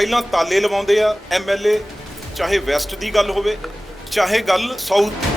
ਪਹਿਲਾਂ ਤਾਲੇ ਲਵਾਉਂਦੇ ਆ ਐਮਐਲਏ ਚਾਹੇ ਵੈਸਟ ਦੀ ਗੱਲ ਹੋਵੇ, ਚਾਹੇ ਗੱਲ ਸਾਊਥ ਦੀ।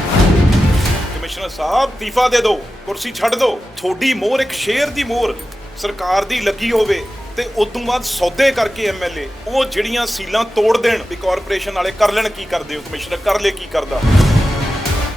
ਕਮਿਸ਼ਨਰ ਸਾਹਿਬ ਤੀਫਾ ਦੇ ਦਿਓ, ਕੁਰਸੀ ਛੱਡ ਦਿਓ। ਤੁਹਾਡੀ ਮੋਹਰ ਇੱਕ ਸ਼ੇਰ ਦੀ ਮੋਹਰ, ਸਰਕਾਰ ਦੀ ਲੱਗੀ ਹੋਵੇ ਤੇ ਤੋਂ ਬਾਅਦ ਸੌਦੇ ਕਰਕੇ ਐਮਐਲਏ ਉਹ ਜਿਹੜੀਆਂ ਸੀਲਾਂ ਤੋੜ ਦੇਣ ਵੀ ਕਾਰਪੋਰੇਸ਼ਨ ਵਾਲੇ ਕਰ ਲੈਣ, ਕੀ ਕਰਦੇ ਹੋ? ਕਮਿਸ਼ਨਰ ਕਰ ਲੈ, ਕੀ ਕਰਦਾ?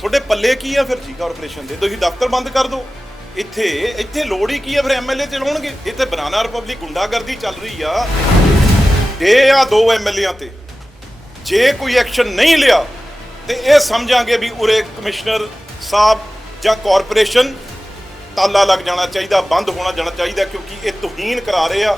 ਤੁਹਾਡੇ ਪੱਲੇ ਕੀ ਆ ਫਿਰ? ਜੀ, ਕਾਰਪੋਰੇਸ਼ਨ ਦੇ ਤੁਸੀਂ ਦਫ਼ਤਰ ਬੰਦ ਕਰ ਦਿਓ। ਇੱਥੇ ਇੱਥੇ ਲੋੜ ਹੀ ਕੀ ਆ ਫਿਰ ਐਮਐਲਏ ਚਲਾਉਣਗੇ ਇੱਥੇ ਬਨਾਨਾ ਰਿਪਬਲਿਕ ਗੁੰਡਾਗਰਦੀ ਚੱਲ ਰਹੀ ਆ। ਦੇ ਆ ਦੋ ਐਮਐਲਏਆਂ ਤੇ। ਜੇ ਕੋਈ ਐਕਸ਼ਨ ਨਹੀਂ ਲਿਆ, ਤੇ ਇਹ ਸਮਝਾਂਗੇ ਵੀ ਉਰੇ ਕਮਿਸ਼ਨਰ ਸਾਹਿਬ ਜਾਂ ਕਾਰਪੋਰੇਸ਼ਨ ਤਾਲਾ ਲੱਗ ਜਾਣਾ ਚਾਹੀਦਾ, ਬੰਦ ਹੋਣਾ ਜਾਣਾ ਚਾਹੀਦਾ, ਕਿਉਂਕਿ ਇਹ ਤੋਹੀਨ ਕਰਾ ਰਹੇ ਆ।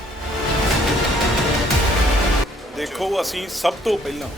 ਦੇਖੋ, ਅਸੀਂ ਸਭ ਤੋਂ ਪਹਿਲਾਂ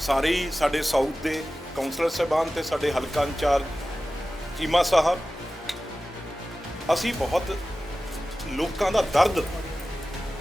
ਸਾਰੇ ਹੀ ਸਾਡੇ ਸਾਊਥ ਦੇ ਕਾਉਂਸਲਰ ਸਾਹਿਬਾਨ ਤੇ ਸਾਡੇ ਹਲਕਾ ਇੰਚਾਰਜ ਚੀਮਾ ਸਾਹਿਬ, ਅਸੀਂ ਬਹੁਤ ਲੋਕਾਂ ਦਾ ਦਰਦ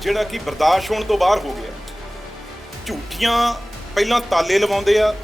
ਜਿਹੜਾ ਕਿ ਬਰਦਾਸ਼ਤ ਹੋਣ ਤੋਂ ਬਾਹਰ ਹੋ ਗਿਆ। ਝੂਠੀਆਂ ਪਹਿਲਾਂ ਤਾਲੇ ਲਵਾਉਂਦੇ ਆ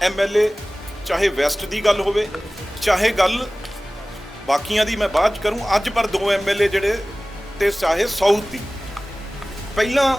ਐਮਐਲਏ ਚਾਹੇ ਵੈਸਟ ਦੀ ਗੱਲ ਹੋਵੇ, ਚਾਹੇ ਗੱਲ ਬਾਕੀਆਂ ਦੀ ਮੈਂ ਬਾਅਦ ਚ ਕਰੂੰ, ਅੱਜ ਪਰ ਦੋ ਐਮਐਲਏ ਜਿਹੜੇ ਤੇ ਚਾਹੇ ਸਾਊਥ ਦੀ। ਪਹਿਲਾਂ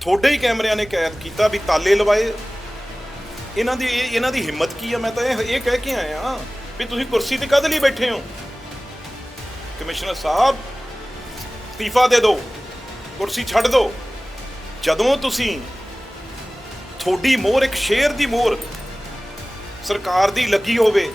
ਤੁਹਾਡੇ ਹੀ ਕੈਮਰਿਆਂ ਨੇ ਕੈਦ ਕੀਤਾ ਵੀ ਤਾਲੇ ਲਵਾਏ। ਇਹਨਾਂ ਦੀ ਇਹ- ਇਹਨਾਂ ਦੀ ਹਿੰਮਤ ਕੀ ਆ? ਮੈਂ ਤਾਂ ਇਹ ਇਹ ਕਹਿ ਕੇ ਆਇਆ ਵੀ ਤੁਸੀਂ ਕੁਰਸੀ ਤੇ ਕਦ ਲਈ ਬੈਠੇ ਹੋ? ਕਮਿਸ਼ਨਰ ਸਾਹਿਬ, ਅਸਤੀਫਾ ਦੇ ਦਿਓ। ਕੁਰਸੀ ਛੱਡ ਦਿਓ ਜਦੋਂ ਤੁਸੀਂ ਤੁਹਾਡੀ ਮੋਹਰ ਇੱਕ ਸ਼ੇਰ ਦੀ ਮੋਹਰ ਸਰਕਾਰ ਦੀ ਲੱਗੀ ਹੋਵੇ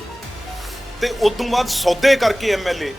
ਤੇ ਉਦੋਂ ਬਾਅਦ ਸੌਦੇ ਕਰਕੇ ਐਮਐਲਏ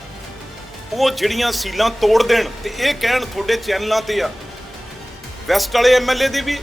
ਉਹ ਜਿਹੜੀਆਂ ਸੀਲਾਂ ਤੋੜ ਦੇਣ ਤੇ ਇਹ ਕਹਿਣ ਤੁਹਾਡੇ ਚੈਨਲਾਂ ਤੇ ਆ। ਵੈਸਟ ਵਾਲੇ ਐਮਐਲਏ ਦੀ ਵੀ,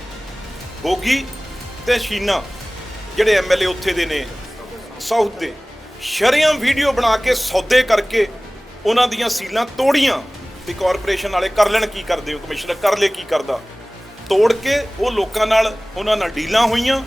ਬੋਗੀ ਤੇ ਸ਼ੀਨਾ ਜਿਹੜੇ ਐਮਐਲਏ ਉੱਥੇ ਦੇ ਨੇ, ਸਾਊਥ ਦੇ। ਸ਼ਰੇਆਮ ਵੀਡੀਓ ਬਣਾ ਕੇ ਸੌਦੇ ਕਰਕੇ ਉਹਨਾਂ ਦੀਆਂ ਸੀਲਾਂ ਤੋੜੀਆਂ। ਵੀ ਕਾਰਪੋਰੇਸ਼ਨ ਵਾਲੇ ਕਰ ਲੈਣ ਕੀ ਕਰਦੇ ਹੋ ਕਮਿਸ਼ਨਰ ਕਰ ਲੈ ਕੀ ਕਰਦਾ? ਤੋੜ ਕੇ ਉਹ ਲੋਕਾਂ ਨਾਲ ਉਹਨਾਂ ਨਾਲ ਡੀਲਾਂ ਹੋਈਆਂ।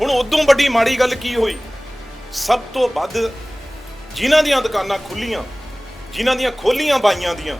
ਹੁਣ ਉਦੋਂ ਵੱਡੀ ਮਾੜੀ ਗੱਲ ਕੀ ਹੋਈ? ਸਭ ਤੋਂ ਵੱਧ ਜਿਨ੍ਹਾਂ ਦੀਆਂ ਦੁਕਾਨਾਂ ਖੁੱਲੀਆਂ ਜਿਨ੍ਹਾਂ ਦੀਆਂ ਖੋਲੀਆਂ ਬਾਈਆਂ ਦੀਆਂ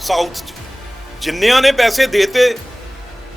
ਸਾਊਥ 'ਚ, ਜਿੰਨਿਆਂ ਨੇ ਪੈਸੇ ਦੇਤੇ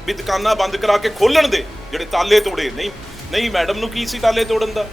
ਵੀ ਦੁਕਾਨਾਂ ਬੰਦ ਕਰਾ ਕੇ ਖੋਲਣ ਦੇ, ਜਿਹੜੇ ਤਾਲੇ ਤੋੜੇ। ਨਹੀਂ ਨਹੀਂ ਮੈਡਮ ਨੂੰ ਕੀ ਸੀ ਤਾਲੇ ਤੋੜਨ ਦਾ?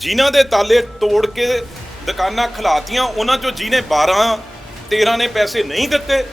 ਜਿਨ੍ਹਾਂ ਦੇ ਤਾਲੇ ਤੋੜ ਕੇ ਦੁਕਾਨਾਂ ਖਲਾਤੀਆਂ, ਉਹਨਾਂ ਚੋਂ ਜਿਹਨੇ 12 13 ਨੇ ਪੈਸੇ ਨਹੀਂ ਦਿੱਤੇ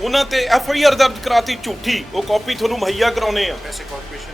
ਉਹਨਾਂ ਤੇ ਐਫ ਆਈ ਆਰ ਦਰਜ ਕਰਾਤੀ ਝੂਠੀ ਉਹ ਕਾਪੀ ਤੁਹਾਨੂੰ ਮੁਹੱਈਆ ਕਰਾਉਣੇ ਆ। ਪੈਸੇ ਕਾਰਪੋਰੇਸ਼ਨ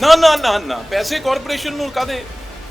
ਨਾ ਨਾ ਨਾ ਨਾ ਪੈਸੇ ਕਾਰਪੋਰੇਸ਼ਨ ਨੂੰ ਕਾਦੇ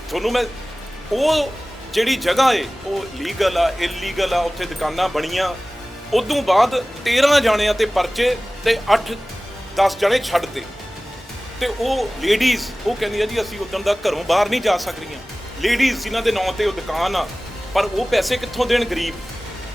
ਤੁਹਾਨੂੰ ਮੈਂ ਉਹ ਜਿਹੜੀ ਜਗ੍ਹਾ ਏ ਉਹ ਲੀਗਲ ਆ ਇਲੀਗਲ ਆ ਉੱਥੇ ਦੁਕਾਨਾਂ ਬਣੀਆਂ। ਉਦੋਂ ਬਾਅਦ 13 ਜਾਣਿਆਂ ਤੇ ਪਰਚੇ ਤੇ 8 10 ਜਣੇ ਛੱਡਤੇ। ਤੇ ਉਹ ਲੇਡੀਜ਼ ਉਹ ਕਹਿੰਦੀਆਂ ਜੀ ਅਸੀਂ ਉਦੋਂ ਦਾ ਘਰੋਂ ਬਾਹਰ ਨਹੀਂ ਜਾ ਸਕਦੀਆਂ। ਲੇਡੀਜ਼ ਜਿਨ੍ਹਾਂ ਦੇ ਨਾਂ ਤੇ ਉਹ ਦੁਕਾਨ ਆ ਪਰ ਉਹ ਪੈਸੇ ਕਿੱਥੋਂ ਦੇਣ ਗਰੀਬ?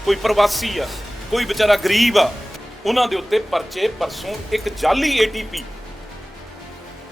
ਕੋਈ ਪ੍ਰਵਾਸੀ ਆ, ਕੋਈ ਵਿਚਾਰਾ ਗਰੀਬ ਆ, ਉਹਨਾਂ ਦੇ ਉੱਤੇ ਪਰਚੇ ਪਰਸੋਂ ਇੱਕ ਜਾਲੀ ਏਟੀਪੀ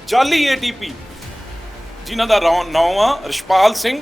ਜਾਲੀ ਏਟੀਪੀ ਜਿਨ੍ਹਾਂ ਦਾ ਰੌ- ਨਾਂ ਆ ਰਿਸ਼ਪਾਲ ਸਿੰਘ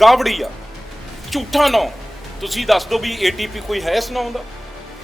ਗਾਵੜੀਆ ਝੂਠਾ ਨਾਂ। ਤੁਸੀਂ ਦੱਸ ਦਿਓ ਵੀ ਏਟੀਪੀ ਕੋਈ ਹੈ ਇਸ ਨਾਂ ਦਾ?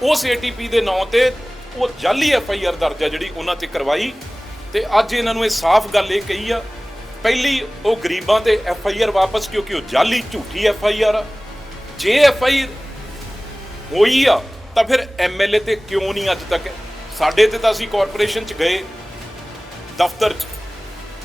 ਉਸ ਏਟੀਪੀ ਦੇ ਨਾਂ ਤੇ ਉਹ ਜਾਲੀ ਐਫ ਆਈ ਆਰ ਦਰਜ ਆ ਜਿਹੜੀ ਉਹਨਾਂ ਤੇ ਕਰਵਾਈ ਤੇ ਅੱਜ ਇਹਨਾਂ ਨੂੰ ਇਹ ਸਾਫ਼ ਗੱਲ ਇਹ ਕਹੀ ਆ, ਪਹਿਲੀ ਉਹ ਗਰੀਬਾਂ ਤੇ ਐਫ ਆਈ ਆਰ ਵਾਪਸ ਕਿਉਂਕਿ ਉਹ ਜਾਲੀ ਝੂਠੀ ਐਫ ਆਈ ਆਰ ਆ। ਜੇ ਐਫ ਆਈ ਹੋਈ ਆ, ਤਾਂ ਫਿਰ ਐਮਐਲਏ ਤੇ ਕਿਉਂ ਨਹੀਂ ਅੱਜ ਤੱਕ? ਸਾਡੇ ਤੇ ਤਾਂ ਅਸੀਂ ਕਾਰਪੋਰੇਸ਼ਨ ਚ ਗਏ, ਦਫ਼ਤਰ ਚ।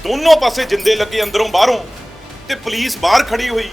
ਦੋਨੋਂ ਪਾਸੇ ਜਿੰਦੇ ਲੱਗੇ ਅੰਦਰੋਂ ਬਾਹਰੋਂ ਤੇ ਪੁਲਿਸ ਬਾਹਰ ਖੜੀ ਹੋਈ।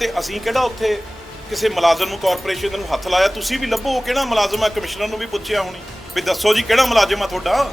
ਤੇ ਅਸੀਂ ਕਿਹੜਾ ਉੱਥੇ ਕਿਸੇ ਮੁਲਾਜ਼ਮ ਨੂੰ ਕਾਰਪੋਰੇਸ਼ਨ ਨੂੰ ਹੱਥ ਲਾਇਆ? ਤੁਸੀਂ ਵੀ ਲੱਭੋ ਕਿਹੜਾ ਮੁਲਾਜ਼ਮ ਆ? ਕਮਿਸ਼ਨਰ ਨੂੰ ਵੀ ਪੁੱਛਿਆ ਹੋਣੀ। ਵੀ ਦੱਸੋ ਜੀ ਕਿਹੜਾ ਮੁਲਾਜ਼ਮ ਆ ਤੁਹਾਡਾ?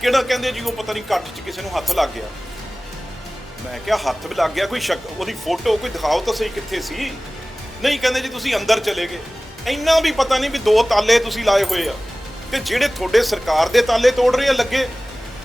ਕਿਹੜਾ ਕਹਿੰਦੇ ਜੀ ਉਹ ਪਤਾ ਨਹੀਂ ਕੱਟ 'ਚ ਕਿਸੇ ਨੂੰ ਹੱਥ ਲੱਗ ਗਿਆ। ਮੈਂ ਕਿਹਾ ਹੱਥ ਵੀ ਲੱਗ ਗਿਆ, ਕੋਈ ਸ਼ੱਕ, ਉਹਦੀ ਫੋਟੋ, ਕੋਈ ਦਿਖਾਓ ਤਾਂ ਸਹੀ ਕਿੱਥੇ ਸੀ। ਨਹੀਂ ਕਹਿੰਦੇ ਜੀ ਤੁਸੀਂ ਅੰਦਰ ਚਲੇ ਗਏ। ਇੰਨਾ ਵੀ ਪਤਾ ਨਹੀਂ ਵੀ ਦੋ ਤਾਲੇ ਤੁਸੀਂ ਲਾਏ ਹੋਏ ਆ। ਤੇ ਜਿਹੜੇ ਤੁਹਾਡੇ ਸਰਕਾਰ ਦੇ ਤਾਲੇ ਤੋੜ ਰਹੇ ਆ ਲੱਗੇ,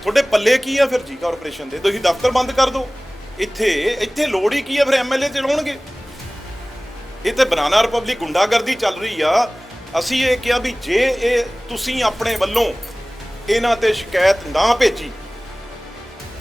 ਤੁਹਾਡੇ ਪੱਲੇ ਕੀ ਆ ਫਿਰ? ਜੀ ਕਾਰਪੋਰੇਸ਼ਨ ਦੇ, ਤੁਸੀਂ ਦਫ਼ਤਰ ਬੰਦ ਕਰ ਦਿਓ। ਇੱਥੇ ਇੱਥੇ ਲੋੜ ਹੀ ਕੀ ਆ ਫਿਰ ਐਮਐਲਏ ਚਲਾਉਣਗੇ ਇਹ ਤੇ ਬਨਾਨਾ ਰਿਪਬਲਿਕ ਗੁੰਡਾਗਰਦੀ ਚੱਲ ਰਹੀ ਆ। ਅਸੀਂ ਇਹ ਕਿਹਾ ਵੀ ਜੇ ਇਹ ਤੁਸੀਂ ਆਪਣੇ ਵੱਲੋਂ ਇਹਨਾਂ ਤੇ ਸ਼ਿਕਾਇਤ ਨਾ ਭੇਜੀ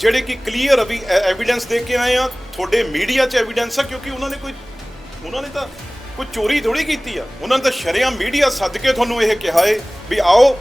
ਜਿਹੜੇ ਕਿ ਕਲੀਅਰ ਅਭੀ ਐਵੀਡੈਂਸ ਦੇ ਕੇ ਆਏ ਆ, ਤੁਹਾਡੇ ਮੀਡੀਆ 'ਚ ਐਵੀਡੈਂਸ ਆ, ਕਿਉਂਕਿ ਉਹਨਾਂ ਨੇ ਕੋਈ, ਉਹਨਾਂ ਨੇ ਤਾਂ ਕੋਈ ਚੋਰੀ ਥੋੜੀ ਕੀਤੀ ਆ। ਉਹਨਾਂ ਨੇ ਤਾਂ ਸ਼ਰੇਆਮ ਮੀਡੀਆ ਸੱਦ ਕੇ ਤੁਹਾਨੂੰ ਇਹ ਕਿਹਾ ਏ ਵੀ ਆਓ,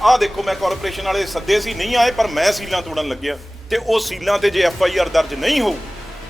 ਆਹ ਦੇਖੋ, ਮੈਂ ਕਾਰਪੋਰੇਸ਼ਨ ਵਾਲੇ ਸੱਦੇ ਸੀ, ਨਹੀਂ ਆਏ, ਪਰ ਮੈਂ ਸੀਲਾਂ ਤੋੜਨ ਲੱਗਿਆ। ਤੇ ਉਹ ਸੀਲਾਂ ਤੇ ਜੇ ਐਫ ਆਈ ਆਰ ਦਰਜ ਨਹੀਂ ਹੋਊ,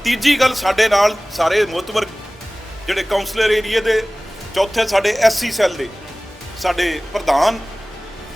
ਤੀਜੀ ਗੱਲ ਸਾਡੇ ਨਾਲ ਸਾਰੇ ਮੁਤਬਰ ਜਿਹੜੇ ਕਾਉਂਸਲਰ ਏਰੀਆ ਦੇ, ਚੌਥੇ ਸਾਡੇ ਐਸਸੀ ਸੈੱਲ ਦੇ, ਸਾਡੇ ਪ੍ਰਧਾਨ,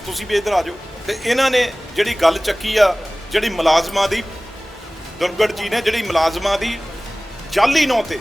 ਤੁਸੀਂ ਵੀ ਇੱਧਰ ਆ ਜਾਓ। ਤੇ ਇਹਨਾਂ ਨੇ ਜਿਹੜੀ ਗੱਲ ਚੱਕੀ ਆ ਜਿਹੜੀ ਮੁਲਾਜ਼ਮਾਂ ਦੀ ਦੁਰਗੜ ਜੀ ਨੇ ਜਿਹੜੀ ਮੁਲਾਜ਼ਮਾਂ ਦੀ ਜਾਲੀ ਨੌ ਤੇ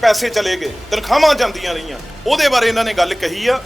ਪੈਸੇ ਚਲੇ ਗਏ, ਤਨਖਾਹਾਂ ਜਾਂਦੀਆਂ ਰਹੀਆਂ। ਉਹਦੇ ਬਾਰੇ ਇਹਨਾਂ ਨੇ ਗੱਲ ਕਹੀ ਆ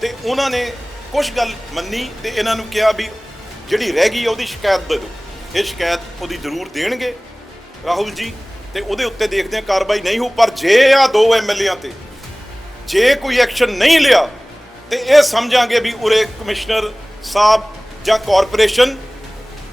ਤੇ ਉਹਨਾਂ ਨੇ ਕੁਝ ਗੱਲ ਮੰਨੀ ਤੇ ਇਹਨਾਂ ਨੂੰ ਕਿਹਾ ਵੀ ਜਿਹੜੀ ਰਹਿ ਗਈ ਆ, ਉਹਦੀ ਸ਼ਿਕਾਇਤ ਦੇ ਦਿਓ। ਇਹ ਸ਼ਿਕਾਇਤ ਉਹਦੀ ਜ਼ਰੂਰ ਦੇਣਗੇ ਰਾਹੁਲ ਜੀ ਤੇ ਉਹਦੇ ਉੱਤੇ ਦੇਖਦੇ ਆ, ਕਾਰਵਾਈ ਨਹੀਂ ਹੋ, ਪਰ ਜੇ ਆ ਦੋ ਐਮਐਲਏਆਂ ਤੇ ਜੇ ਕੋਈ ਐਕਸ਼ਨ ਨਹੀਂ ਲਿਆ ਤੇ ਇਹ ਸਮਝਾਂਗੇ ਵੀ ਉਰੇ ਕਮਿਸ਼ਨਰ ਸਾਹਿਬ ਜਾਂ ਕਾਰਪੋਰੇਸ਼ਨ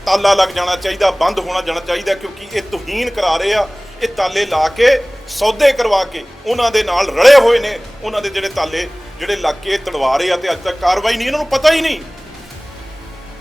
ਤਾਲਾ ਲੱਗ ਜਾਣਾ ਚਾਹੀਦਾ ਬੰਦ ਹੋਣਾ ਜਾਣਾ ਚਾਹੀਦਾ ਕਿਉਂਕਿ ਇਹ ਤੁਹੀਨ ਕਰਾ ਰਹੇ ਆ। ਇਹ ਤਾਲੇ ਲਾ ਕੇ ਸੌਦੇ ਕਰਵਾ ਕੇ ਉਹਨਾਂ ਦੇ ਨਾਲ ਰਲੇ ਹੋਏ ਨੇ। ਉਹਨਾਂ ਦੇ ਜਿਹੜੇ ਤਾਲੇ ਜਿਹੜੇ ਲੱਗ ਕੇ ਤੜਵਾ ਰਹੇ ਆ ਤੇ ਅੱਜ ਤੱਕ ਕਾਰਵਾਈ ਨਹੀਂ ਇਹਨਾਂ ਨੂੰ ਪਤਾ ਹੀ ਨਹੀਂ।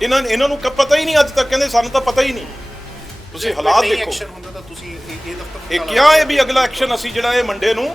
ਇਹਨਾਂ ਇਹਨਾਂ ਨੂੰ ਪਤਾ ਹੀ ਨਹੀਂ ਅੱਜ ਤੱਕ ਕਹਿੰਦੇ ਸਾਨੂੰ ਤਾਂ ਪਤਾ ਹੀ ਨਹੀਂ। ਤੁਸੀਂ ਹਾਲਾਤ ਦੇਖੋ। ਐਕਸ਼ਨ ਹੁੰਦਾ ਤਾਂ ਤੁਸੀਂ ਇਹ ਦਫ਼ਤਰ ਇਹ ਕਿਹਾ ਹੈ ਵੀ ਅਗਲਾ ਐਕਸ਼ਨ ਅਸੀਂ ਜਿਹੜਾ ਇਹ ਮੰਡੇ ਨੂੰ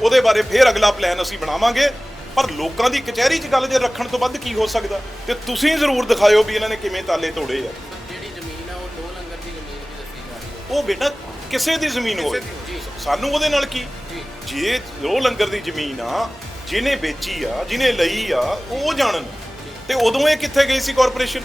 ਉਹਦੇ ਬਾਰੇ ਫੇਰ ਅਗਲਾ ਪਲਾਨ ਅਸੀਂ ਬਣਾਵਾਂਗੇ। ਪਰ ਲੋਕਾਂ ਦੀ ਕਚਹਿਰੀ 'ਚ ਗੱਲ ਜੇ ਰੱਖਣ ਤੋਂ ਵੱਧ ਕੀ ਹੋ ਸਕਦਾ? ਤੇ ਤੁਸੀਂ ਜ਼ਰੂਰ ਦਿਖਾਇਓ ਵੀ ਇਹਨਾਂ ਨੇ ਕਿਵੇਂ ਤਾਲੇ ਤੋੜੇ ਆ। ਜਿਹੜੀ ਜ਼ਮੀਨ ਆ ਉਹ ਦੋ ਲੰਗਰ ਦੀ ਜ਼ਮੀਨ ਵੀ ਦੱਸੀ ਜਾ ਰਹੀ ਹੈ। ਉਹ ਬੇਟਾ ਕਿਸੇ ਦੀ ਜ਼ਮੀਨ ਹੋਵੇ ਸਾਨੂੰ ਉਹਦੇ ਨਾਲ ਕੀ? ਜੀ। ਰੋ ਲੰਗਰ ਦੀ ਜ਼ਮੀਨ ਆ ਜਿਹਨੇ ਵੇਚੀ ਆ ਜਿਹਨੇ ਲਈ ਆ ਉਹ ਜਾਣਨ। ਤੇ ਉਦੋਂ ਇਹ ਕਿੱਥੇ ਗਈ ਸੀ ਕਾਰਪੋਰੇਸ਼ਨ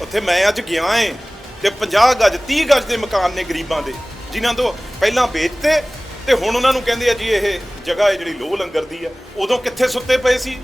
ਉੱਥੇ ਮੈਂ ਅੱਜ ਗਿਆ ਏ ਤੇ 50 ਗਜ 30 ਗਜ ਦੇ ਮਕਾਨ ਨੇ ਗਰੀਬਾਂ ਦੇ ਜਿਨ੍ਹਾਂ ਤੋਂ ਪਹਿਲਾਂ ਵੇਚਤੇ ਤੇ ਹੁਣ ਉਹਨਾਂ ਨੂੰ ਕਹਿੰਦੇ ਆ ਜੀ ਇਹ ਜਗ੍ਹਾ ਹੈ ਜਿਹੜੀ ਲੋਹ ਲੰਗਰ ਦੀ ਆ ਉਦੋਂ ਕਿੱਥੇ ਸੁੱਤੇ ਪਏ ਸੀ?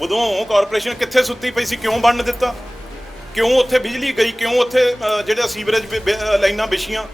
ਉਦੋਂ ਕਾਰਪੋਰੇਸ਼ਨ ਕਿੱਥੇ ਸੁੱਤੀ ਪਈ ਸੀ? ਕਿਉਂ ਬੰਨ ਦਿੱਤਾ? ਕਿਉਂ ਉੱਥੇ ਬਿਜਲੀ ਗਈ? ਕਿਉਂ ਉੱਥੇ ਜਿਹੜਾ ਸੀਵਰੇਜ ਲਾਈਨਾਂ ਵਿਛੀਆਂ?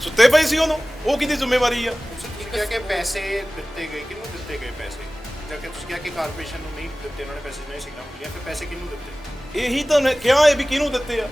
ਸੁੱਤੇ ਪਏ ਸੀ ਉਦੋਂ? ਉਹ ਕਿਹਦੀ ਜ਼ਿੰਮੇਵਾਰੀ ਆ? ਤੁਸੀਂ ਕਿਹਾ ਕਿ ਪੈਸੇ ਦਿੱਤੇ ਗਏ ਕਿਹਨੂੰ ਦਿੱਤੇ ਗਏ ਪੈਸੇ? ਜਾਂ ਕਿ ਤੁਸੀਂ ਕਿਹਾ ਕਿ ਕਾਰਪੋਰੇਸ਼ਨ ਨੂੰ ਨਹੀਂ ਦਿੱਤੇ ਉਹਨਾਂ ਨੇ ਪੈਸੇ ਨਹੀਂ ਸਿਗਨਲ ਕੀਤੇ ਫਿਰ ਪੈਸੇ ਕਿਹਨੂੰ ਦਿੱਤੇ? ਇਹੀ ਤਾਂ ਨੇ ਕਿਹਾ ਹੈ ਵੀ ਕਿਹਨੂੰ ਦਿੱਤੇ ਆ?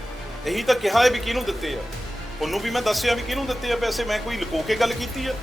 ਇਹੀ ਤਾਂ ਕਿਹਾ ਹੈ ਵੀ ਕਿਹਨੂੰ ਦਿੱਤੇ ਆ? ਉਹਨੂੰ ਵੀ ਮੈਂ ਦੱਸਿਆ ਵੀ ਕਿਹਨੂੰ ਦਿੱਤੇ ਆ ਪੈਸੇ? ਮੈਂ ਕੋਈ ਲੁਕੋ ਕੇ ਗੱਲ ਕੀਤੀ ਆ?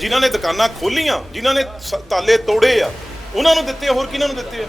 ਜਿਨ੍ਹਾਂ ਨੇ ਦੁਕਾਨਾਂ ਖੋਲੀਆਂ ਜਿਨ੍ਹਾਂ ਨੇ ਸ- ਤਾਲੇ ਤੋੜੇ ਆ ਉਹਨਾਂ ਨੂੰ ਦਿੱਤੇ ਆ ਹੋਰ ਕਿਹਨਾਂ ਨੂੰ ਦਿੱਤੇ ਆ?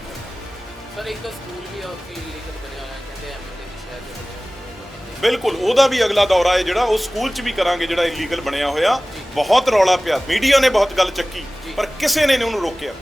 ਸਰ ਇੱਕ ਸਕੂਲ ਵੀ ਆ ਉੱਥੇ ਇਲੀਗਲ ਬਣਿਆ ਹੋਇਆ ਕਹਿੰਦੇ ਐਮਐਲਏ ਦੀ ਸ਼ਹਿਰ ਦੇ ਬਣਿਆ ਹੋਇਆ ਬਿਲਕੁਲ ਉਹਦਾ ਵੀ ਅਗਲਾ ਦੌਰਾ ਹੈ ਜਿਹੜਾ ਉਹ ਸਕੂਲ 'ਚ ਵੀ ਕਰਾਂਗੇ ਜਿਹੜਾ ਇਲੀਗਲ ਬਣਿਆ ਹੋਇਆ। ਬਹੁਤ ਰੌਲਾ ਪਿਆ। ਮੀਡੀਆ ਨੇ ਬਹੁਤ ਗੱਲ ਚੱਕੀ। ਪਰ ਕਿਸੇ ਨੇ ਨਹੀਂ ਉਹਨੂੰ ਰੋਕਿਆ।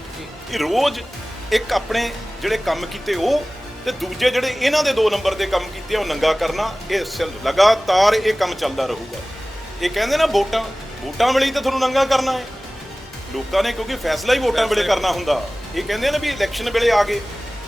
ਇਹ ਰੋਜ਼ ਇੱਕ ਆਪਣੇ ਜਿਹੜੇ ਕੰਮ ਕੀਤੇ ਉਹ ਤੇ ਦੂਜੇ ਜਿਹੜੇ ਇਹਨਾਂ ਦੇ ਦੋ ਨੰਬਰ ਦੇ ਕੰਮ ਕੀਤੇ ਆ, ਉਹ ਨੰਗਾ ਕਰਨਾ ਇਹ ਲਗਾਤਾਰ ਇਹ ਕੰਮ ਚੱਲਦਾ ਰਹੂਗਾ। ਇਹ ਕਹਿੰਦੇ ਨਾ ਵੋਟਾਂ ਵੋਟਾਂ ਵੇਲੇ ਤਾਂ ਤੁਹਾਨੂੰ ਨੰਗਾ ਕਰਨਾ ਹੈ। ਲੋਕਾਂ ਨੇ ਕਿਉਂਕਿ ਫੈਸਲਾ ਹੀ ਵੋਟਾਂ ਵੇਲੇ ਕਰਨਾ ਹੁੰਦਾ। ਇਹ ਕਹਿੰਦੇ ਨੇ ਵੀ ਇਲੈਕਸ਼ਨ ਵੇਲੇ ਆ ਗਏ।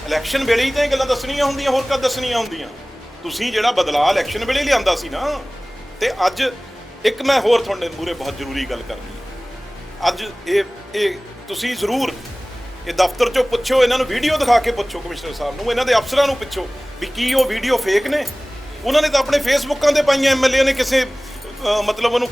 ਇਲੈਕਸ਼ਨ ਵੇਲੇ ਹੀ ਤਾਂ ਇਹ ਗੱਲਾਂ ਦੱਸਣੀਆਂ ਹੁੰਦੀਆਂ ਹੋਰ ਕਦ ਦੱਸਣੀਆਂ ਹੁੰਦੀਆਂ? ਤੁਸੀਂ ਜਿਹੜਾ ਬਦਲਾਅ ਇਲੈਕਸ਼ਨ ਵੇਲੇ ਲਿਆਂਦਾ ਸੀ ਨਾ ਤੇ ਅੱਜ ਇੱਕ ਮੈਂ ਹੋਰ ਤੁਹਾਡੇ ਮੂਰੇ ਬਹੁਤ ਜ਼ਰੂਰੀ ਗੱਲ ਕਰਨੀ ਹੈ। ਅੱਜ ਇਹ ਇਹ ਤੁਸੀਂ ਜ਼ਰੂਰ ਇਹ ਦਫ਼ਤਰ ਚੋਂ ਪੁੱਛੋ ਇਹਨਾਂ ਨੂੰ ਵੀਡੀਓ ਦਿਖਾ ਕੇ ਪੁੱਛੋ ਕਮਿਸ਼ਨਰ ਸਾਹਿਬ ਨੂੰ ਇਹਨਾਂ ਦੇ ਅਫਸਰਾਂ ਨੂੰ ਪੁੱਛੋ ਵੀ ਕੀ ਉਹ ਵੀਡੀਓ ਫੇਕ ਨੇ। ਉਹਨਾਂ ਨੇ ਤਾਂ ਆਪਣੇ ਫੇਸਬੁੱਕਾਂ ਤੇ ਪਾਈਆਂ ਐਮਐਲਏ ਨੇ ਕਿਸੇ ਮਤਲਬ ਉਹਨੂੰ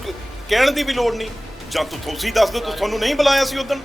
ਕਹਿਣ ਦੀ ਵੀ ਲੋੜ ਨਹੀਂ। ਜਾਂ ਤੂੰ ਤੁਸੀਂ ਦੱਸ ਦਿਓ ਤੂੰ ਤੁਹਾਨੂੰ ਨਹੀਂ ਬੁਲਾਇਆ ਸੀ ਉਦੋਂ।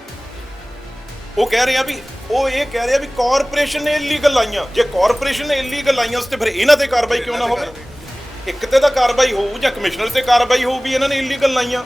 ਉਹ ਕਹਿ ਰਹੇ ਵੀ ਉਹ ਇਹ ਕਹਿ ਰਹੇ ਵੀ ਕਾਰਪੋਰੇਸ਼ਨ ਨੇ ਇਲੀਗਲ ਲਾਈਆਂ। ਜੇ ਕਾਰਪੋਰੇਸ਼ਨ ਨੇ ਇਲੀਗਲ ਲਾਈਆਂ ਉਸ ਤੇ ਫਿਰ ਇਹਨਾਂ ਤੇ ਕਾਰਵਾਈ ਕਿਉਂ ਨਾ ਹੋਵੇ? ਇੱਕ ਤੇ ਤਾਂ ਕਾਰਵਾਈ ਹੋਊ ਜਾਂ ਕਮਿਸ਼ਨਰ ਤੇ ਕਾਰਵਾਈ ਹੋਊ ਵੀ ਇਹਨਾਂ ਨੇ ਇਲੀਗਲ ਲਾਈਆਂ।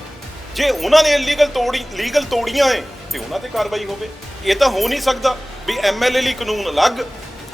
ਜੇ ਉਹਨਾਂ ਨੇ ਇਲੀਗਲ ਤੋੜੀ ਲੀਗਲ ਤੋੜੀਆਂ ਏ ਤੇ ਉਹਨਾਂ ਤੇ ਕਾਰਵਾਈ ਹੋਵੇ। ਇਹ ਤਾਂ ਹੋ ਨਹੀਂ ਸਕਦਾ ਵੀ ਐਮਐਲਏ ਲਈ ਕਾਨੂੰਨ ਅਲੱਗ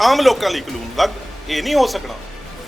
ਆਮ ਲੋਕਾਂ ਲਈ ਕਾਨੂੰਨ ਅਲੱਗ ਇਹ ਨਹੀਂ ਹੋ ਸਕਣਾ।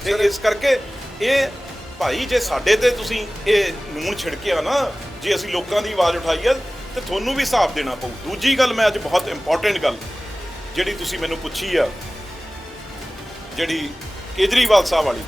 ਤੇ ਇਸ ਕਰਕੇ ਇਹ ਭਾਈ ਜੇ ਸਾਡੇ ਤੇ ਤੁਸੀਂ ਇਹ ਨੂਨ ਛਿੜਕਿਆ ਨਾ ਜੇ ਅਸੀਂ ਲੋਕਾਂ ਦੀ ਆਵਾਜ਼ ਉਠਾਈ ਆ ਤੇ ਤੁਹਾਨੂੰ ਵੀ ਹਿਸਾਬ ਦੇਣਾ ਪਊ। ਦੂਜੀ ਗੱਲ ਮੈਂ ਅੱਜ ਬਹੁਤ ਇੰਪੋਰਟੈਂਟ ਗੱਲ ਜਿਹੜੀ ਤੁਸੀਂ ਮੈਨੂੰ ਪੁੱਛੀ ਆ ਜਿਹੜੀ ਕੇਜਰੀਵਾਲ ਸਾਹਿਬ ਵਾਲੀ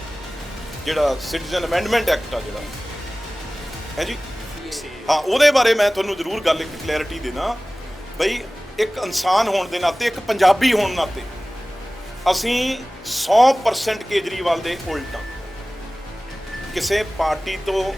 ਜਿਹੜਾ ਸਿਟੀਜ਼ਨ ਅਮੈਂਡਮੈਂਟ ਐਕਟ ਆ ਜਿਹੜਾ। ਹੈ ਜੀ? ਹਾਂ, ਉਹਦੇ ਬਾਰੇ ਮੈਂ ਤੁਹਾਨੂੰ ਜ਼ਰੂਰ ਗੱਲ ਇੱਕ ਕਲੈਰਿਟੀ ਦੇਣਾ। ਬਈ, ਇੱਕ ਇਨਸਾਨ ਹੋਣ ਦੇ ਨਾਤੇ, ਇੱਕ ਪੰਜਾਬੀ ਹੋਣ ਨਾਤੇ, ਅਸੀਂ 100% ਕੇਜਰੀਵਾਲ ਦੇ ਉਲਟ ਹਾਂ। ਕਿਸੇ ਪਾਰਟੀ ਤੋਂ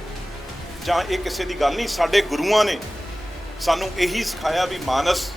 ਜਾਂ ਇਹ ਕਿਸੇ ਦੀ ਗੱਲ ਨਹੀਂ, ਸਾਡੇ ਗੁਰੂਆਂ ਨੇ ਸਾਨੂੰ ਇਹੀ ਸਿਖਾਇਆ ਵੀ ਮਾਨਸ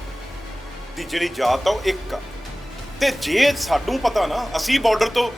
ਦੀ ਜਿਹੜੀ ਜਾਤ ਆ, ਉਹ ਇੱਕ ਆ। ਤੇ ਜੇ ਸਾਨੂੰ ਪਤਾ ਨਾ, ਅਸੀਂ ਬਾਰਡਰ ਤੋਂ,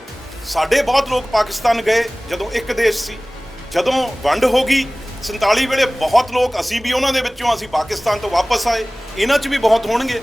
ਸਾਡੇ ਬਹੁਤ ਲੋਕ ਪਾਕਿਸਤਾਨ ਗਏ, ਜਦੋਂ ਇੱਕ ਦੇਸ਼ ਸੀ, ਜਦੋਂ ਵੰਡ ਹੋ ਗਈ 47 ਵੇਲੇ ਬਹੁਤ ਲੋਕ, ਅਸੀਂ ਵੀ ਉਹਨਾਂ ਦੇ ਵਿੱਚੋਂ, ਅਸੀਂ ਪਾਕਿਸਤਾਨ ਤੋਂ ਵਾਪਸ ਆਏ। ਇਹਨਾਂ 'ਚ ਵੀ ਬਹੁਤ ਹੋਣਗੇ।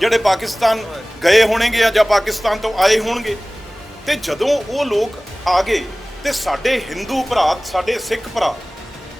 ਜਿਹੜੇ ਪਾਕਿਸਤਾਨ ਗਏ ਹੋਣਗੇ ਜਾਂ ਪਾਕਿਸਤਾਨ ਤੋਂ ਆਏ ਹੋਣਗੇ। ਤੇ ਜਦੋਂ ਉਹ ਲੋਕ ਆ ਗਏ, ਤੇ ਸਾਡੇ ਹਿੰਦੂ ਭਰਾ, ਸਾਡੇ ਸਿੱਖ ਭਰਾ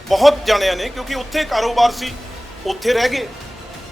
ਬਹੁਤ ਜਾਣਿਆ ਨੇ, ਕਿਉਂਕਿ ਉੱਥੇ ਕਾਰੋਬਾਰ ਸੀ, ਉੱਥੇ ਰਹਿ ਗਏ।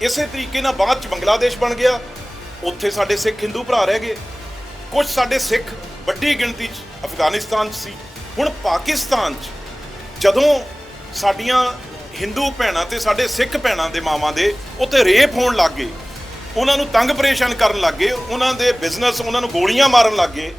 ਇਸੇ ਤਰੀਕੇ ਨਾਲ ਬਾਅਦ ਚ ਬੰਗਲਾਦੇਸ਼ ਬਣ ਗਿਆ। ਉੱਥੇ ਸਾਡੇ ਸਿੱਖ ਹਿੰਦੂ ਭਰਾ ਰਹਿ ਗਏ। ਕੁਝ ਸਾਡੇ ਸਿੱਖ ਵੱਡੀ ਗਿਣਤੀ ਚ ਅਫਗਾਨਿਸਤਾਨ 'ਚ ਸੀ। ਹੁਣ ਪਾਕਿਸਤਾਨ ਚ ਜਦੋਂ ਸਾਡੀਆਂ ਹਿੰਦੂ ਭੈਣਾਂ ਤੇ ਸਾਡੇ ਸਿੱਖ ਭੈਣਾਂ ਦੇ ਮਾਵਾਂ ਦੇ ਉੱਤੇ ਰੇਪ ਹੋਣ ਲੱਗ ਗਏ। ਉਹਨਾਂ ਨੂੰ ਤੰਗ ਪਰੇਸ਼ਾਨ ਕਰਨ ਲੱਗ ਗਏ। ਉਹਨਾਂ ਦੇ ਬਿਜ਼ਨਸ ਉਹਨਾਂ ਨੂੰ ਗੋਲੀਆਂ ਮਾਰਨ ਲੱਗ ਗਏ।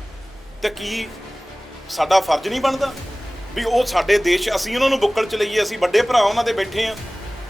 ਤੇ ਕੀ ਸਾਡਾ ਫਰਜ਼ ਨਹੀਂ ਬਣਦਾ? ਵੀ ਉਹ ਸਾਡੇ ਦੇਸ਼, ਅਸੀਂ ਉਹਨਾਂ ਨੂੰ ਬੁੱਕਲ ਚ ਲਈਏ, ਅਸੀਂ ਵੱਡੇ ਭਰਾ ਉਹਨਾਂ ਦੇ ਬੈਠੇ ਆ।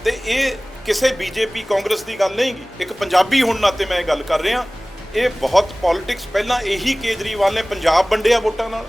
ਤੇ ਇਹ ਕਿਸੇ ਬੀਜੇਪੀ, ਕਾਂਗਰਸ ਦੀ ਗੱਲ ਨਹੀਂ ਗੀ ਇੱਕ ਪੰਜਾਬੀ ਹੋਣ ਨਾਤੇ ਮੈਂ ਇਹ ਗੱਲ ਕਰ ਰਿਹਾ। ਇਹ ਬਹੁਤ ਪੋਲਿਟਿਕਸ ਪਹਿਲਾਂ ਇਹੀ ਕੇਜਰੀਵਾਲ ਨੇ ਪੰਜਾਬ ਵੰਡਿਆ ਵੋਟਾਂ ਨਾਲ।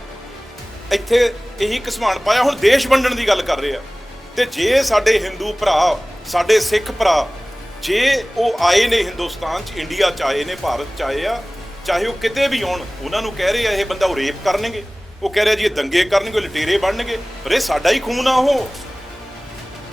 ਇੱਥੇ ਇਹੀ ਘਸਮਾਨ ਪਾਇਆ। ਹੁਣ ਦੇਸ਼ ਵੰਡਣ ਦੀ ਗੱਲ ਕਰ ਰਹੇ। ਆ ਤੇ ਜੇ ਸਾਡੇ ਹਿੰਦੂ ਭਰਾ, ਸਾਡੇ ਸਿੱਖ ਭਰਾ, ਜੇ ਉਹ ਆਏ ਨੇ ਹਿੰਦੁਸਤਾਨ ਚ ਇੰਡੀਆ ਚ ਆਏ ਨੇ, ਭਾਰਤ ਚ ਆਏ ਆ, ਚਾਹੇ ਉਹ ਕਿਤੇ ਵੀ ਆਉਣ, ਉਹਨਾਂ ਨੂੰ ਕਹਿ ਰਹੇ ਆ, ਇਹ ਬੰਦਾ ਉਹ ਰੇਪ ਕਰਨਗੇ। ਉਹ ਕਹਿ ਰਿਹਾ ਜੀ ਇਹ ਦੰਗੇ ਕਰਨਗੇ ਲਟੇਰੇ ਬਣਨਗੇ। ਅਰੇ ਸਾਡਾ ਹੀ ਖੂਨ ਆ ਉਹ।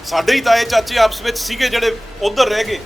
ਸਾਡੇ ਹੀ ਤਾਏ ਚਾਚੇ ਆਪਸ ਵਿੱਚ ਸੀਗੇ ਜਿਹੜੇ ਉਧਰ ਰਹਿ ਗਏ।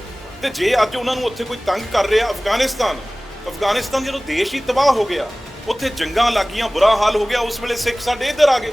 ਤੇ ਜੇ ਅੱਜ ਉਹਨਾਂ ਨੂੰ ਉੱਥੇ ਕੋਈ ਤੰਗ ਕਰ ਰਿਹਾ, ਅਫਗਾਨਿਸਤਾਨ ਅਫਗਾਨਿਸਤਾਨ ਜਦੋਂ ਦੇਸ਼ ਹੀ ਤਬਾਹ ਹੋ ਗਿਆ, ਉੱਥੇ ਜੰਗਾਂ ਲੱਗੀਆਂ, ਬੁਰਾ ਹਾਲ ਹੋ ਗਿਆ, ਉਸ ਵੇਲੇ ਸਿੱਖ ਸਾਡੇ ਇੱਧਰ ਆ ਗਏ।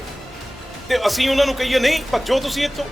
ਤੇ ਅਸੀਂ ਉਹਨਾਂ ਨੂੰ ਕਹੀਏ ਨਹੀਂ ਭੱਜੋ ਤੁਸੀਂ ਇੱਥੋਂ।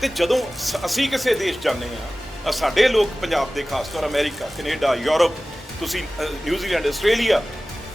ਤੇ ਜਦੋਂ ਸ- ਅਸੀਂ ਕਿਸੇ ਦੇਸ਼ ਜਾਂਦੇ ਆ ਸਾਡੇ ਲੋਕ ਪੰਜਾਬ ਦੇ ਖਾਸ ਤੌਰ ਅਮਰੀਕਾ ਕੈਨੇਡਾ ਯੂਰਪ ਤੁਸੀਂ ਅ, ਨਿਊਜ਼ੀਲੈਂਡ ਆਸਟ੍ਰੇਲੀਆ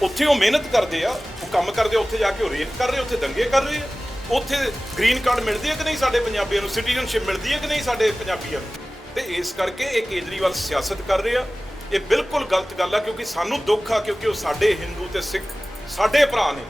ਉੱਥੇ ਉਹ ਮਿਹਨਤ ਕਰਦੇ ਆ ਉਹ ਕੰਮ ਕਰਦੇ ਆ, ਉੱਥੇ ਜਾ ਕੇ ਉਹ ਰੇਪ ਕਰ ਰਹੇ ਉੱਥੇ ਦੰਗੇ ਕਰ ਰਹੇ ਆ। ਉੱਥੇ ਗ੍ਰੀਨ ਕਾਰਡ ਮਿਲਦੀ ਹੈ ਕਿ ਨਹੀਂ ਸਾਡੇ ਪੰਜਾਬੀਆਂ ਨੂੰ? ਸਿਟੀਜ਼ਨਸ਼ਿਪ ਮਿਲਦੀ ਹੈ ਕਿ ਨਹੀਂ ਸਾਡੇ ਪੰਜਾਬੀਆਂ ਨੂੰ? ਤੇ ਇਸ ਕਰਕੇ ਇਹ ਕੇਜਰੀਵਾਲ ਸਿਆਸਤ ਕਰ ਰਹੇ ਆ। ਇਹ ਬਿਲਕੁਲ ਗਲਤ ਗੱਲ ਆ ਕਿਉਂਕਿ ਸਾਨੂੰ ਦੁੱਖ ਆ ਕਿਉਂਕਿ ਉਹ ਸਾਡੇ ਹਿੰਦੂ ਤੇ ਸਿੱਖ ਸਾਡੇ ਭਰਾ ਨੇ।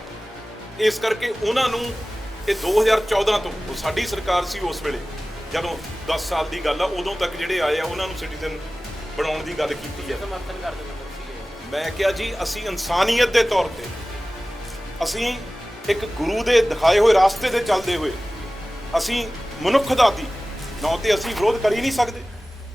ਇਸ ਕਰਕੇ ਉਹਨਾਂ ਨੂੰ ਇਹ 2014 ਤੋਂ ਉਹ ਸਾਡੀ ਸਰਕਾਰ ਸੀ ਉਸ ਵੇਲੇ। ਜਦੋਂ 10 ਸਾਲ ਦੀ ਗੱਲ ਆ ਉਦੋਂ ਤੱਕ ਜਿਹੜੇ ਆਏ ਆ ਉਹਨਾਂ ਨੂੰ ਸਿਟੀਜ਼ਨ ਬਣਾਉਣ ਦੀ ਗੱਲ ਕੀਤੀ ਹੈ ਸਮਰਥਨ ਕਰਦੇ ਮੈਂ ਕਿਹਾ ਜੀ ਅਸੀਂ ਇਨਸਾਨੀਅਤ ਦੇ ਤੌਰ ਤੇ ਅਸੀਂ ਇੱਕ ਗੁਰੂ ਦੇ ਦਿਖਾਏ ਹੋਏ ਰਾਸਤੇ ਤੇ ਚੱਲਦੇ ਹੋਏ ਅਸੀਂ ਮਨੁੱਖਤਾ ਦੀ ਨਾਂ ਤੇ ਅਸੀਂ ਵਿਰੋਧ ਕਰ ਹੀ ਨਹੀਂ ਸਕਦੇ।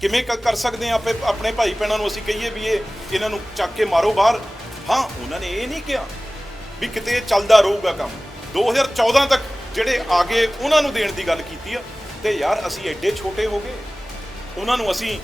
ਕਿਵੇਂ ਕਰ ਸਕਦੇ ਹਾਂ ਆਪੇ ਆਪਣੇ ਭਾਈ ਭੈਣਾਂ ਨੂੰ ਅਸੀਂ ਕਹੀਏ ਵੀ ਇਹ ਇਹਨਾਂ ਨੂੰ ਚੱਕ ਕੇ ਮਾਰੋ ਬਾਹਰ। ਹਾਂ ਉਹਨਾਂ ਨੇ ਇਹ ਨਹੀਂ ਕਿਹਾ ਵੀ ਕਿਤੇ ਚੱਲਦਾ ਰਹੂਗਾ ਕੰਮ। 2014 ਤੱਕ ਜਿਹੜੇ ਆਗੇ ਉਹਨਾਂ ਨੂੰ ਦੇਣ ਦੀ ਗੱਲ ਕੀਤੀ ਆ ਤੇ ਯਾਰ ਅਸੀਂ ਐਡੇ ਛੋਟੇ ਹੋ ਗਏ। ਉਹਨਾਂ ਨੂੰ ਅਸੀਂ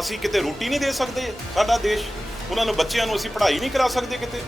ਅਸੀਂ ਕਿਤੇ ਰੋਟੀ ਨਹੀਂ ਦੇ ਸਕਦੇ। ਸਾਡਾ ਦੇਸ਼ ਉਹਨਾਂ ਨੂੰ ਬੱਚਿਆਂ ਨੂੰ ਅਸੀਂ ਪੜ੍ਹਾਈ ਨਹੀਂ ਕਰਾ ਸਕਦੇ ਕਿਤੇ।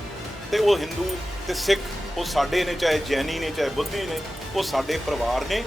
ਤੇ ਉਹ ਹਿੰਦੂ ਤੇ ਸਿੱਖ ਉਹ ਸਾਡੇ ਨੇ ਚਾਹੇ ਜੈਨੀ ਨੇ ਚਾਹੇ ਬੁੱਧੀ ਨੇ ਉਹ ਸਾਡੇ ਪਰਿਵਾਰ ਨੇ।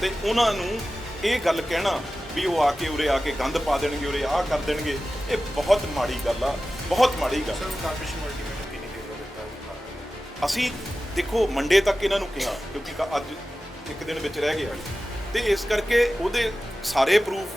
ਤੇ ਉਹਨਾਂ ਨੂੰ ਇਹ ਗੱਲ ਕਹਿਣਾ ਵੀ ਉਹ ਆ ਕੇ ਉਰੇ ਆ ਕੇ ਗੰਦ ਪਾ ਦੇਣਗੇ ਉਰੇ ਆਹ ਕਰ ਦੇਣਗੇ ਇਹ ਬਹੁਤ ਮਾੜੀ ਗੱਲ ਆ ਬਹੁਤ ਮਾੜੀ ਗੱਲ। ਅਸੀਂ ਦੇਖੋ ਮੰਡੇ ਤੱਕ ਇਹਨਾਂ ਨੂੰ ਕਿਹਾ, ਕਿਉਂਕਿ ਕ- ਅੱਜ ਇੱਕ ਦਿਨ ਵਿੱਚ ਰਹਿ ਗਿਆ। ਤੇ ਇਸ ਕਰਕੇ ਉਹਦੇ ਸਾਰੇ ਪ੍ਰੂਫ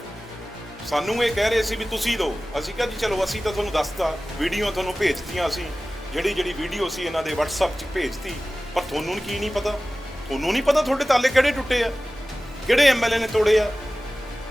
ਸਾਨੂੰ ਇਹ ਕਹਿ ਰਹੇ ਸੀ ਵੀ ਤੁਸੀਂ ਦਿਓ ਅਸੀਂ ਕਿਹਾ ਜੀ, ਚਲੋ, ਅਸੀਂ ਤਾਂ ਤੁਹਾਨੂੰ ਦੱਸਤਾ, ਵੀਡੀਓ ਤੁਹਾਨੂੰ ਭੇਜਤੀਆਂ ਅਸੀਂ। ਜਿਹੜੀ ਜਿਹੜੀ ਵੀਡੀਓ ਸੀ ਇਹਨਾਂ ਦੇ WhatsApp 'ਚ ਭੇਜਤੀ, ਪਰ ਤੁਹਾਨੂੰ ਕੀ ਨਹੀਂ ਪਤਾ? ਤੁਹਾਨੂੰ ਨਹੀਂ ਪਤਾ ਤੁਹਾਡੇ ਤਾਲੇ ਕਿਹੜੇ ਟੁੱਟੇ ਆ? ਕਿਹੜੇ ਐਮਐਲਏ ਨੇ ਤੋੜੇ ਆ?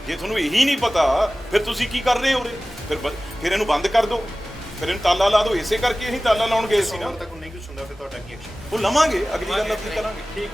ਜੇ ਤੁਹਾਨੂੰ ਇਹੀ ਨਹੀਂ ਪਤਾ, ਫਿਰ ਤੁਸੀਂ ਕੀ ਕਰ ਰਹੇ ਹੋ ਉਰੇ? ਫਿਰ ਬ- ਫਿਰ ਇਹਨੂੰ ਬੰਦ ਕਰ ਦਿਓ ਫਿਰ ਇਹਨੂੰ ਤਾਲਾ ਲਾ ਦਿਓ ਇਸੇ ਕਰਕੇ ਅਸੀਂ ਤਾਲਾ ਲਾਉਣ ਗਏ ਸੀ ਨਾ। ਹੁੰਦਾ ਫਿਰ ਤੁਹਾਡਾ ਕੀ ਐਕਸ਼ਨ ਉਹ ਲਵਾਂਗੇ ਅਗਲੀ ਗੱਲ ਅਸੀਂ ਕਰਾਂਗੇ? ਠੀਕ।